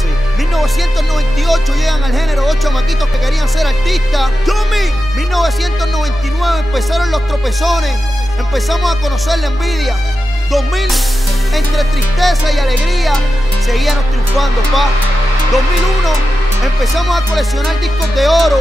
Sí. 1998 llegan al género dos chamaquitos que querían ser artistas. Tommy. 1999 empezaron los tropezones. Empezamos a conocer la envidia. 2000, entre tristeza y alegría, seguíamos triunfando, pa. 2001, empezamos a coleccionar discos de oro.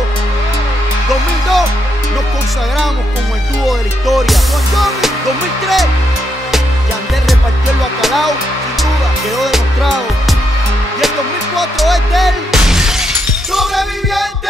2002, nos consagramos como el dúo de la historia. 2003, Yandel repartió el bacalao, 2004 es del sobreviviente.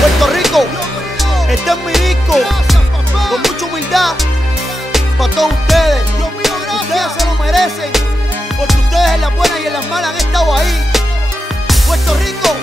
Puerto Rico, este es mi disco, con mucha humildad, para todos ustedes. Ustedes se lo merecen, porque ustedes en las buenas y en las malas han estado ahí. Puerto Rico,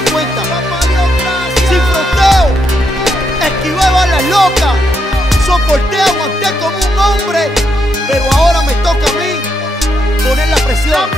da. Sin fronteo, esquivé balas locas, soporté, aguanté como un hombre, pero ahora me toca a mí poner la presión.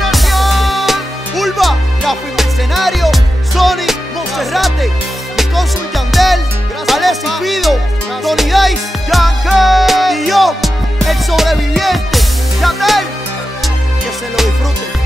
Ulva, Rafi Mercenario, Sony, Monserrate, mi cónsul Yandel, Alessi Pido, Tony Dice, Yankee y yo, el sobreviviente, Yandel, que se lo disfruten.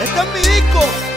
Este es mi disco.